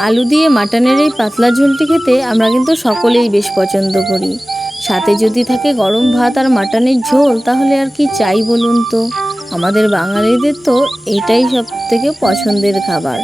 আলু দিয়ে মাটনের এই পাতলা ঝোলটি খেতে আমরা কিন্তু সকলেই বেশ পছন্দ করি। সাথে যদি থাকে গরম ভাত আর মাটনের ঝোল, তাহলে আর কি চাই বলুন তো? আমাদের বাঙালিদের তো এটাই সব থেকে পছন্দের খাবার।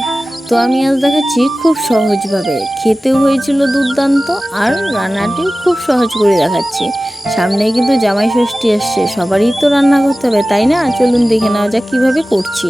তো আমি আজ দেখাচ্ছি খুব সহজভাবে। খেতেও হয়েছিল দুর্দান্ত আর রান্নাটিও খুব সহজ করে দেখাচ্ছি। সামনেই কিন্তু জামাই ষষ্ঠী আসছে, সবারই তো রান্না করতে হবে, তাই না? চলুন দেখে নেওয়া যাক কীভাবে করছি।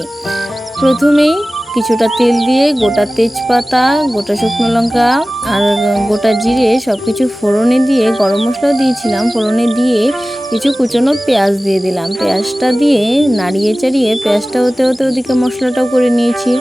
প্রথমেই কিছুটা তেল দিয়ে, গোটা তেজপাতা, গোটা শুকনো লঙ্কা আর গোটা জিরে সব কিছু ফোড়নে দিয়ে, গরম মশলা দিয়েছিলাম। ফোড়নে দিয়ে কিছু কুচনো পেঁয়াজ দিয়ে দিলাম। পেঁয়াজটা দিয়ে নাড়িয়ে চাড়িয়ে পেঁয়াজটা হতে হতে ওদিকে মশলাটাও করে নিয়েছি।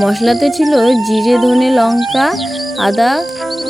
মশলাতে ছিল জিরে, ধনে লঙ্কা, আদা,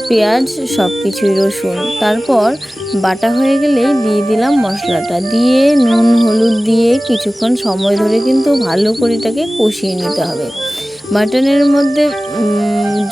পেঁয়াজ সব কিছুই রসুন। তারপর বাটা হয়ে গেলেই দিয়ে দিলাম মশলাটা। দিয়ে নুন, হলুদ দিয়ে কিছুক্ষণ সময় ধরে কিন্তু ভালো করে এটাকে কষিয়ে নিতে হবে। মাটনের মধ্যে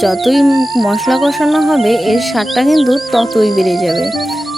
যতই মশলা কষানো হবে, এর স্বাদটা কিন্তু ততই বেড়ে যাবে।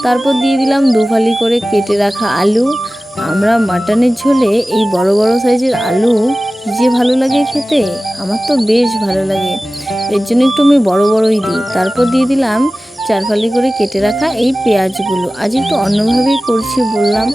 তারপর দিয়ে দিলাম দুফালি করে কেটে রাখা আলু। আমরা মাটনের ঝোলে এই বড় বড় সাইজের আলু যে ভালো লাগে খেতে, আমার তো বেশ ভালো লাগে। এর জন্য একটু আমি বড় বড়ই দিই। তারপর দিয়ে দিলাম চারফালি করে কেটে রাখা এই পেঁয়াজগুলো। আজ একটু অন্যভাবেই করছি বললাম।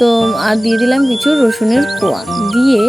তো, আর দিয়ে দিলাম কিছু রসুনের কোয়া। দিয়ে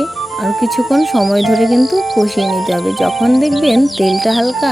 আর কিছুক্ষণ সময় ধরে কিন্তু কষিয়ে নিতে হবে। যখন দেখবেন তেলটা হালকা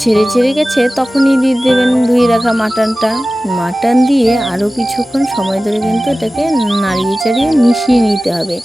ছেড়ে ছেড়ে গেছে, তখনই দিয়ে দেবেন ধুয়ে রাখা মাটনটা। মাটন দিয়ে আরও কিছুক্ষণ সময় ধরে কিন্তু এটাকে নাড়িয়ে চাড়িয়ে মিশিয়ে নিতে হবে।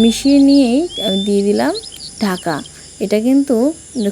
মিশিয়ে নিয়েই দিয়ে দিলাম ঢাকা। এটা কিন্তু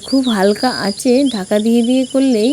খুব হালকা আছে, ঢাকা দিয়ে দিয়ে করলেই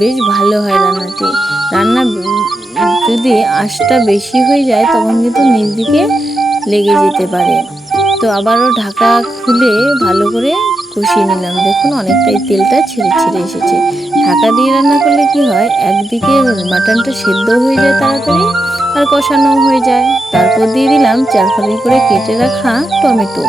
বেশ ভালো হয় রান্নাটি। রান্না যদি আঁশটা বেশি হয়ে যায়, তখন কিন্তু নিজ দিকে লেগে যেতে পারে। তো আবারও ঢাকা খুলে ভালো করে কষিয়ে নিলাম। দেখুন অনেকটাই তেলটা ছেড়ে ছেড়ে এসেছে। ঢাকা দিয়ে রান্না করলে কি হয়? একদিকে মাটনটা সেদ্ধ হয়ে যায় তাড়াতাড়ি আর কষানো হয়ে যায়। তারপর দিয়ে দিলাম চার ফালি করে কেটে রাখা টমেটো।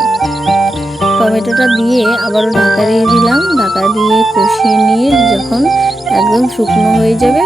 টমেটোটা দিয়ে আবারও ঢাকা দিয়ে দিলাম। ঢাকা দিয়ে কষিয়ে নিয়ে যখন একদম শুকনো হয়ে যাবে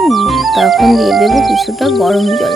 তখন দিয়ে দেবো কিছুটা গরম জল।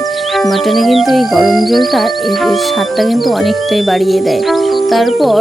মাটনে কিন্তু এই গরম জলটা এর স্বাদটা কিন্তু অনেকটাই বাড়িয়ে দেয়। তারপর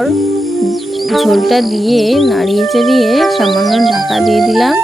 ঝোলটা দিয়ে নাড়িয়ে চাড়িয়ে সামান্য ঢাকা দিয়ে দিলাম।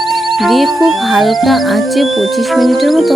দিয়ে খুব হালকা আঁচে পঁচিশ মিনিটের মতো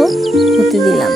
হতে দিলাম।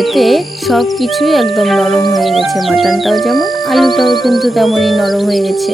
এতে সব কিছুই একদম নরম হয়ে গেছে। মাটনটাও যেমন, আলুটাও কিন্তু তেমনই নরম হয়ে গেছে।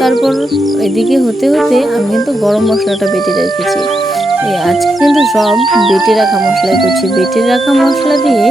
তারপর এদিকে হতে হতে আমি কিন্তু গরম মশলাটা বেটে রেখেছি। এই আজকে কিন্তু সব বেটে রাখা মশলাই করছি। বেটে রাখা মশলা দিয়ে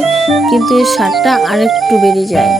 কিন্তু এর স্বাদটা আরেকটু বেড়ে যায়।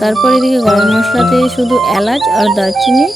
তারপর এদিকে গরম মশলাতে শুধু এলাচ আর দারচিনি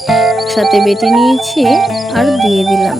সাথে বেটে নিয়েছি আর দিয়ে দিলাম।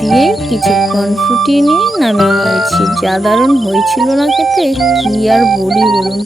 দিয়ে কিছুক্ষণ ফুটিয়ে নিয়ে নামিয়ে নিয়েছি। যা দারুণ হয়েছিল না খেতে, কি আর বলি বলুন।